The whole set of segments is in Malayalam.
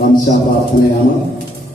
റംശ പ്രാർത്ഥനയാണ്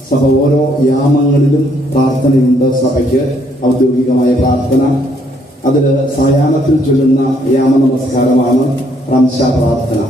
സഭ ഓരോ യാമങ്ങളിലും പ്രാർത്ഥനയുണ്ട് സഭയ്ക്ക് ഔദ്യോഗികമായ പ്രാർത്ഥന. അതിൽ സായാഹ്നത്തിൽ ചൊല്ലുന്ന യാമ നമസ്കാരമാണ് റംശ പ്രാർത്ഥന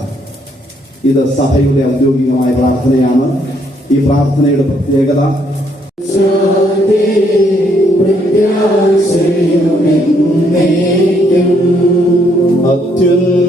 ഇത് സഭയുടെ ഔദ്യോഗികമായ പ്രാർത്ഥനയാണ്. ഈ പ്രാർത്ഥനയുടെ പ്രത്യേകത അത്യുന്നതമാ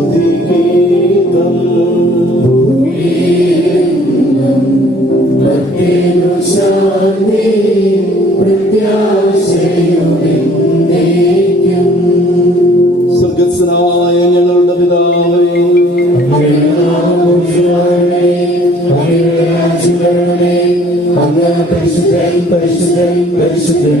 പരിശുദ്ധൻ പരിശുദ്ധൻ പരിശുദ്ധൻ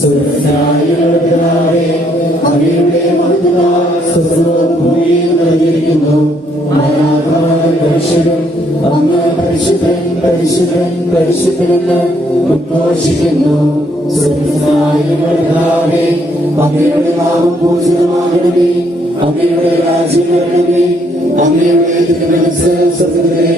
സുരക്ഷായ അങ്ങയുടെ ഭൂമിയിൽ നൽകിയിരിക്കുന്നു പരിശുദ്ധൻ അങ്ങ് പരിശുദ്ധൻ പരിശുദ്ധൻ പരിശുദ്ധനെന്ന് ഉദ്ഘോഷിക്കുന്നു. അങ്ങയുടെ നാമം പൂജിതമാകണമേ അങ്ങയുടെ രാജ്യം വരണമേ.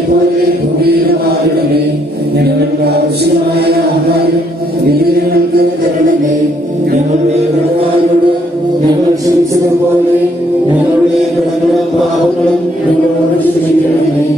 പോലെ ഭൂമിയിലുമാകണമേ ഞങ്ങൾക്ക് ആവശ്യമായ ആഹാരം നീ ഞങ്ങൾക്ക് തരണമേ ഞങ്ങളുടെ കടക്കാരോട് ഞങ്ങൾ ക്ഷമിച്ചതുപോലെ ഞങ്ങളുടെ കടങ്ങളും പാപങ്ങളും ഞങ്ങളോട് ക്ഷമിക്കണമേ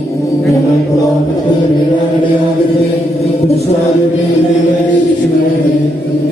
ദുഷ്ടാരുടെ രക്ഷിക്കണമേ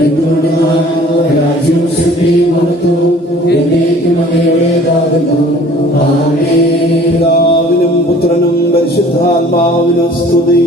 എന്തുകൊണ്ടാണ് രാജ്യവും ശക്തിയും മഹത്വവും ആമേൻ പിതാവിനും പുത്രനും പരിശുദ്ധാത്മാവിനും സ്തുതി.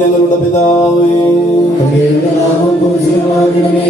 ഞങ്ങളുടെ പിതാവേ. പൂജ്യമാകണമേ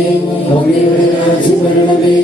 അങ്ങയുടെ രാജ്യം വരണമേ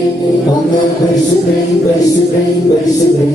അങ്ങ് പരിശുദ്ധൻ പരിശുദ്ധൻ പരിശുദ്ധൻ.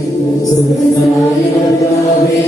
സുഖനായ കർത്താവേ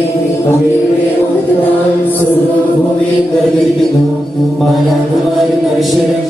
അങ്ങയുടെ മഹത്വത്താൽ സ്വർഗഭൂമിയിൽ നിറഞ്ഞിരിക്കുന്നു മാലാഖമാരും മനുഷ്യരും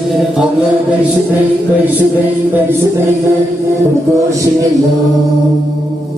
അങ്ങ് പരിശുദ്ധൻ പരിശുദ്ധൻ എന്ന് ഉദ്ഘോഷിക്കുന്നു.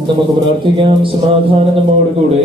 നമുക്ക് പ്രാർത്ഥിക്കാം. സമാധാനം നമ്മോട് കൂടെ.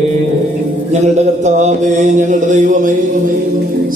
ഞങ്ങളുടെ കർത്താവേ ഞങ്ങളുടെ ദൈവമേ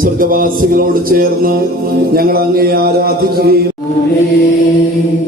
സ്വർഗവാസികളോട് ചേർന്ന് ഞങ്ങൾ അങ്ങേ ആരാധിക്കുകയും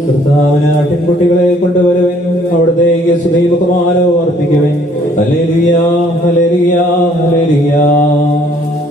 കർത്താവിന് ആട്ടിൻകുട്ടികളെ കൊണ്ടുവരുവൻ. അവിടത്തേക്ക് സുദൈവകുമാരോ അർപ്പിക്കുവൻ ഹല്ലേലൂയ ഹല്ലേലൂയ ഹല്ലേലൂയ.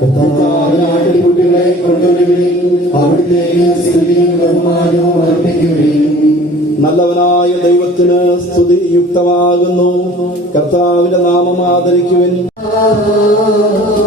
കർത്താവിനാട്ടിൽ കുട്ടികളെ കൊണ്ടുവരുകയും അവിടുത്തേക്ക് സ്തുതിയും ബഹുമാനവും അർപ്പിക്കുകയും നല്ലവനായ ദൈവത്തിന് സ്തുതി യുക്തമാകുന്നു. കർത്താവിന്റെ നാമം ആദരിക്കുവൻ.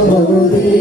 നമ്മോടുകൂടെ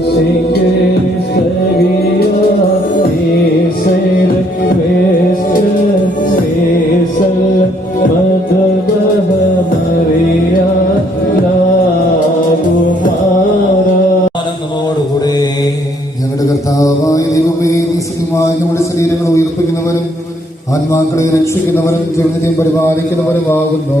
ജനതയും പരിപാലിക്കുന്നവരുമാകുന്നു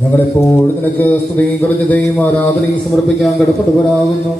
ഞങ്ങളെപ്പോഴും നിനക്ക് സ്തുതിയും കുറഞ്ഞതയും ആരാധനയും സമർപ്പിക്കാൻ കടപ്പെട്ടവരാകുന്നു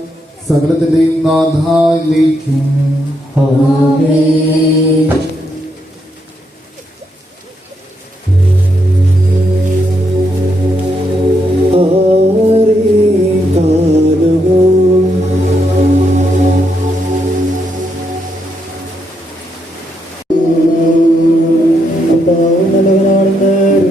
സകലത്തിന്റെയും നാഥായിലേക്കും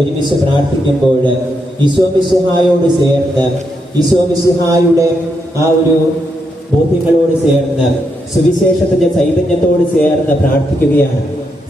ഒരുമിച്ച് പ്രാർത്ഥിക്കുമ്പോൾ ഈശോമിസുഹായോട് ചേർന്ന് ഈശോമിസുഹായുടെ ആ ഒരു ബോധ്യങ്ങളോട് ചേർന്ന് സുവിശേഷത്തിന്റെ ചൈതന്യത്തോട് ചേർന്ന് പ്രാർത്ഥിക്കുകയാണ്.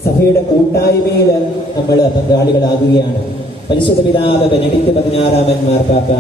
സഭയുടെ കൂട്ടായ്മയിൽ നമ്മൾ പങ്കാളികളാകുകയാണ്. പരിശുദ്ധ പിതാവ് ബെനഡിക്ട് പതിനാറാമൻ മാർപ്പാപ്പ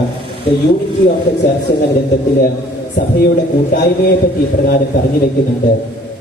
യൂണിറ്റി ഓഫ് ദ ചർച്ച് എന്ന ഗ്രന്ഥത്തിൽ സഭയുടെ കൂട്ടായ്മയെ പറ്റി ഇപ്രകാരം പറഞ്ഞു വെക്കുന്നുണ്ട്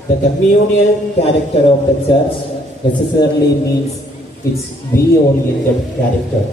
the communal character of the church necessarily means it's we oriented character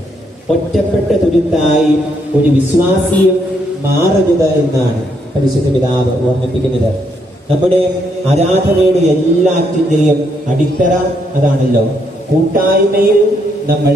ഒറ്റപ്പെട്ട തുരുത്തായി ഒരു വിശ്വാസിയും മാറരുത് എന്നാണ് പരിശുദ്ധ പിതാവ് ഓർമ്മിപ്പിക്കുന്നത്. നമ്മുടെ ആരാധനയുടെ എല്ലാറ്റിന്റെയും അടിത്തറ അതാണല്ലോ. കൂട്ടായ്മയിൽ നമ്മൾ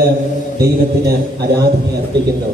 ദൈവത്തിന് ആരാധന അർപ്പിക്കുന്നു.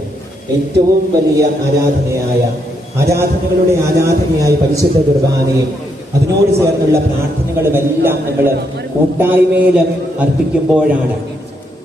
ഏറ്റവും വലിയ ആരാധനയായ ആരാധനകളുടെ ആരാധനയായി പരിശുദ്ധ കുർബാനയും അതിനോട് ചേർന്നുള്ള പ്രാർത്ഥനകളുമെല്ലാം നമ്മൾ കൂട്ടായ്മയിൽ അർപ്പിക്കുമ്പോഴാണ്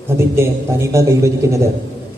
അതിന്റെ തനിമ കൈവരിക്കുന്നത്.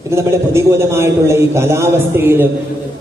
ഇത് നമ്മുടെ പ്രതികൂലമായിട്ടുള്ള ഈ കാലാവസ്ഥയിലും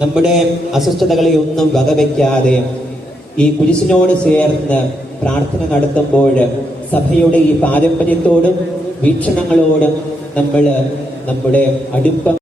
നമ്മുടെ അസ്വസ്ഥതകളെ ഒന്നും വകവയ്ക്കാതെ ഈ കുരിശിനോട് ചേർന്ന് പ്രാർത്ഥന നടത്തുമ്പോൾ സഭയുടെ ഈ പാരമ്പര്യത്തോടും വീക്ഷണങ്ങളോടും നമ്മൾ നമ്മുടെ അടുപ്പം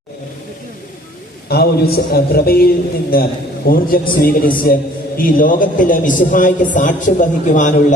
ആ ഒരു കൃപയിൽ നിന്ന് ഊർജം സ്വീകരിച്ച് ഈ ലോകത്തിലെ മിശുഹായ്ക്ക് സാക്ഷ്യം വഹിക്കുവാനുള്ള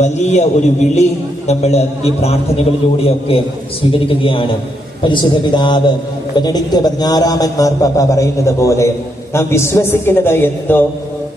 വലിയ ഒരു വിളി നമ്മൾ ഈ പ്രാർത്ഥനകളിലൂടെയൊക്കെ സ്വീകരിക്കുകയാണ്. പരിശുദ്ധ പിതാവ് ബെനഡിക്ട് പതിനാറാമൻ മാർപ്പാപ്പ പറയുന്നത് പോലെ നാം വിശ്വസിക്കുന്നത് എന്തോ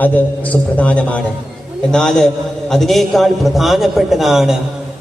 അത് സുപ്രധാനമാണ്. എന്നാൽ അതിനേക്കാൾ പ്രധാനപ്പെട്ടതാണ്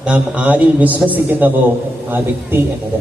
നാം ആരിൽ വിശ്വസിക്കുന്നവോ ആ വ്യക്തി എന്നത്.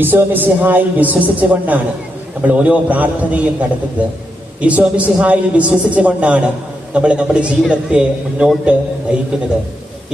ഈശോ മിശിഹായിൽ വിശ്വസിച്ചുകൊണ്ടാണ് നമ്മൾ ഓരോ പ്രാർത്ഥനയും നടത്തുന്നത്. ഈശോ മിശിഹായിൽ വിശ്വസിച്ചുകൊണ്ടാണ് നമ്മൾ നമ്മുടെ ജീവിതത്തെ മുന്നോട്ട് നയിക്കുന്നത്.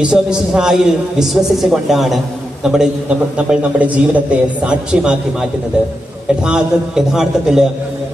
ഈശോ മിശിഹായിൽ വിശ്വസിച്ചുകൊണ്ടാണ് നമ്മുടെ നമ്മൾ നമ്മുടെ ജീവിതത്തെ സാക്ഷ്യമാക്കി മാറ്റുന്നത്. യഥാർത്ഥ യഥാർത്ഥത്തിൽ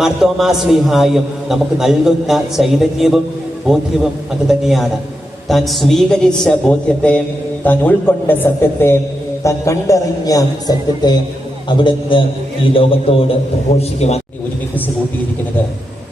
മാർത്തോമാ ശ്രീഹായും നമുക്ക് നൽകുന്ന ചൈതന്യവും ബോധ്യവും അത് തന്നെയാണ്. താൻ സ്വീകരിച്ച ബോധ്യത്തെ താൻ ഉൾക്കൊണ്ട സത്യത്തെ താൻ കണ്ടറിഞ്ഞ സത്യത്തെ അവിടുന്ന് ഈ ലോകത്തോട് പ്രഘോഷിക്കുവാൻ ഒരുമിപ്പിച്ച് കൂട്ടിയിരിക്കുന്നത്.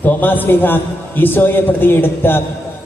തോമാസ് ലിഹ ഈശോയെ പ്രതി എടുത്ത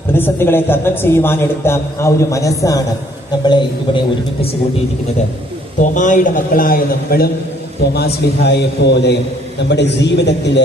പ്രതിസന്ധികളെ തരണം ചെയ്യുവാൻ എടുത്ത ആ ഒരു മനസ്സാണ് നമ്മളെ ഇവിടെ ഒരുമിപ്പിച്ച് കൂട്ടിയിരിക്കുന്നത്. തോമായുടെ മക്കളായ നമ്മളും തോമാസ് ലിഹായെ പോലെ നമ്മുടെ ജീവിതത്തിൽ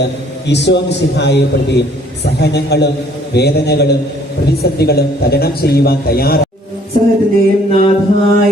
ഈശോ സിഹായെ പ്രതി സഹനങ്ങളും വേദനകളും പ്രതിസന്ധികളും തരണം ചെയ്യുവാൻ തയ്യാറാണ് സകലത്തിന്റെയും നാഥായ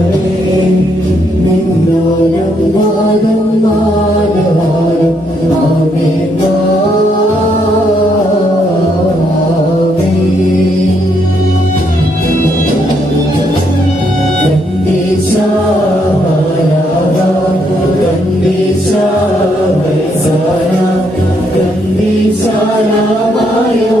എന്നേക്കും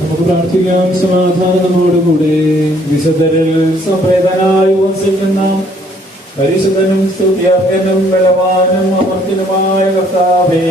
നമുക്ക് പ്രാർത്ഥിക്കാം സമാധാനത്തോടുകൂടെ വിശുദ്ധരിൽ സംപ്രേതനായി വസിക്കുന്ന പരിശുദ്ധനും സ്തുത്യർഹനും ബലവാനും അമർത്തിനുമായ കർത്താവേ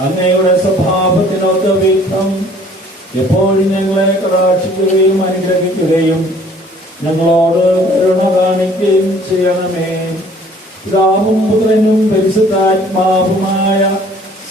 അങ്ങയുടെ സ്വഭാവത്തിനൊത്ത വിധം എപ്പോഴും ഞങ്ങളെ കടാക്ഷിക്കുകയും അനുഗ്രഹിക്കുകയും ഞങ്ങളോട് കരുണ കാണിക്കുകയും ചെയ്യണമേ. പിതാവും പുത്രനും പരിശുദ്ധാത്മാവുമായ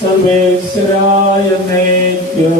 സർവേശ്വരായ നയിക്കും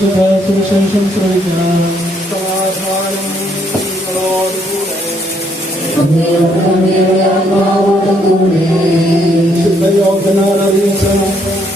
സുവിശേഷം ശ്രമിക്കണം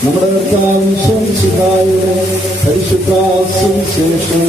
നമ്മുടെ കർത്താവും ശംസിതായുടെ പരിശുദ്ധ സുവിശേഷം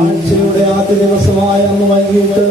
ആഴ്ചയുടെ ആദ്യ ദിവസമായ അന്ന് വൈകിട്ട്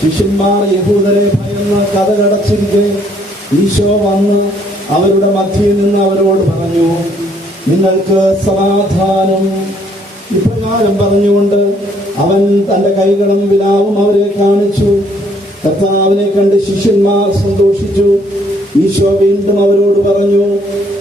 ശിഷ്യന്മാർ യഹൂദരെ ഭയന്ന് കഥകടച്ചിരിക്കെ ഈശോ വന്ന് അവരുടെ മധ്യയിൽ നിന്ന് അവരോട് പറഞ്ഞു നിങ്ങൾക്ക് സമാധാനം. ഇപ്രകാരം പറഞ്ഞുകൊണ്ട് അവൻ തന്റെ കൈകളും വിലാവും അവരെ കാണിച്ചു. കർത്താവിനെ കണ്ട് ശിഷ്യന്മാർ സന്തോഷിച്ചു. ഈശോ വീണ്ടും അവരോട് പറഞ്ഞു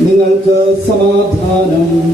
നിങ്ങൾക്ക് സമാധാനം.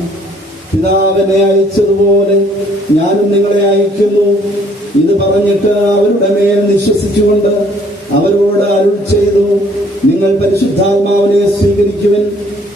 പിതാവിനെ അയച്ചതുപോലെ ഞാനും നിങ്ങളെ അയക്കുന്നു. ഇത് പറഞ്ഞിട്ട് അവരുടെ മേൽ നിശ്വസിച്ചുകൊണ്ട് അവരോട് അരുൾ ചെയ്തു. നിങ്ങൾ പരിശുദ്ധാത്മാവിനെ സ്വീകരിക്കുവൻ.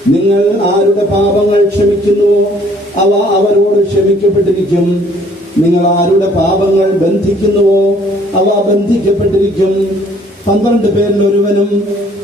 നിങ്ങൾ ആരുടെ പാപങ്ങൾ ക്ഷമിക്കുന്നുവോ അവ അവരോട് ക്ഷമിക്കപ്പെട്ടിരിക്കും. നിങ്ങൾ ആരുടെ പാപങ്ങൾ ബന്ധിക്കുന്നുവോ? അവ ബന്ധിക്കപ്പെട്ടിരിക്കും. പന്ത്രണ്ട് പേരിൽ ഒരുവനും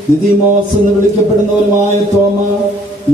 നിതിമോസ് എന്ന് വിളിക്കപ്പെടുന്നവരുമായ തോമ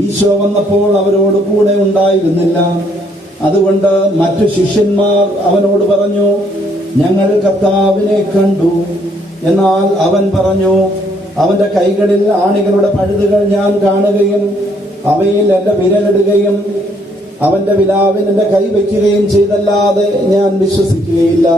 ഈശോ വന്നപ്പോൾ അവരോട് കൂടെ ഉണ്ടായിരുന്നില്ല. അതുകൊണ്ട് മറ്റു ശിഷ്യന്മാർ അവനോട് പറഞ്ഞു ഞങ്ങൾ കർത്താവിനെ കണ്ടു. എന്നാൽ അവൻ പറഞ്ഞു അവന്റെ കൈകളിൽ ആണികളുടെ പഴുതുകൾ ഞാൻ കാണുകയും അവയിൽ എന്റെ വിരലിടുകയും അവന്റെ വിലാവിൽ എന്റെ കൈ വയ്ക്കുകയും ചെയ്തല്ലാതെ ഞാൻ വിശ്വസിക്കുകയില്ല.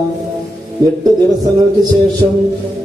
എട്ട് ദിവസങ്ങൾക്ക് ശേഷം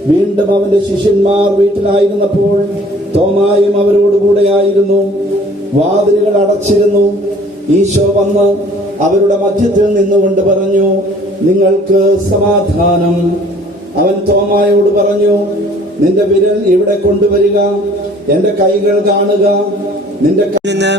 വീണ്ടും അവന്റെ ശിഷ്യന്മാർ വീട്ടിലായിരുന്നപ്പോൾ തോമായും അവരോടുകൂടെയായിരുന്നു വാതിലുകൾ അടച്ചിരുന്നു. ഈശോ വന്ന് അവരുടെ മധ്യത്തിൽ നിന്നുകൊണ്ട് പറഞ്ഞു നിങ്ങൾക്ക് സമാധാനം. അവൻ തോമായോട് പറഞ്ഞു നിന്റെ വിരൽ ഇവിടെ കൊണ്ടുവരിക എന്റെ കൈകൾ കാണുക നിന്റെ നിന്ന്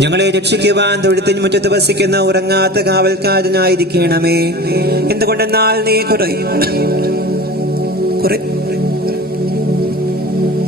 ഞങ്ങളെ രക്ഷിക്കുവാൻ തൊഴുത്തിന് മുറ്റത്ത് വസിക്കുന്ന ഉറങ്ങാത്ത കാവൽക്കാരനായിരിക്കണമേ. എന്തുകൊണ്ടെന്നാൽ നീ കുറെ കുറെ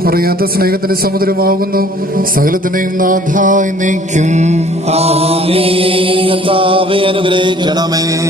കുറയാത്ത സ്നേഹത്തിന്റെ സമുദ്രമാകുന്നു. സകലത്തിനെയും നാഥായി നീക്കും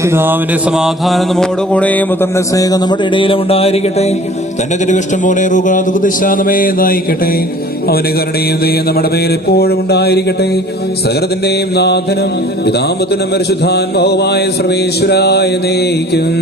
പിതാവിന്റെ സമാധാനം നമ്മോടുകൂടെ മുത്തന്റെ സ്നേഹം നമ്മുടെ ഇടയിലും ഉണ്ടായിരിക്കട്ടെ. തന്റെ തിരുവിഷ്ടം പോലെ റുഗാതുദിശാനമേ നയിക്കട്ടെ. അവന്റെ കരുണയും ദൈവം നമ്മുടെ മേൽ എപ്പോഴും ഉണ്ടായിരിക്കട്ടെ. സകലത്തിന്റെയും നാഥനും പിതാമ്പത്തിനും പരിശുദ്ധാത്മാവുമായ സർവേശ്വരായ നയിക്കും.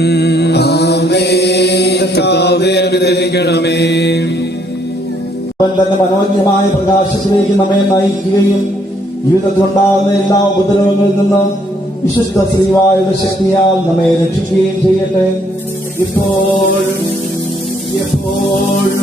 അനുഗ്രഹിക്കണമേ. തന്റെ മനോജ്ഞമായ പ്രകാശത്തിലേക്ക് നമ്മെ നയിക്കുകയും ജീവിതത്തിലുണ്ടാകുന്ന എല്ലാ ഉപദ്രവങ്ങളിൽ നിന്ന് വിശുദ്ധ ശ്രീവായുടെ ശക്തിയാൽ നമ്മെ രക്ഷിക്കുകയും ചെയ്യട്ടെ. ഇപ്പോൾ എപ്പോഴും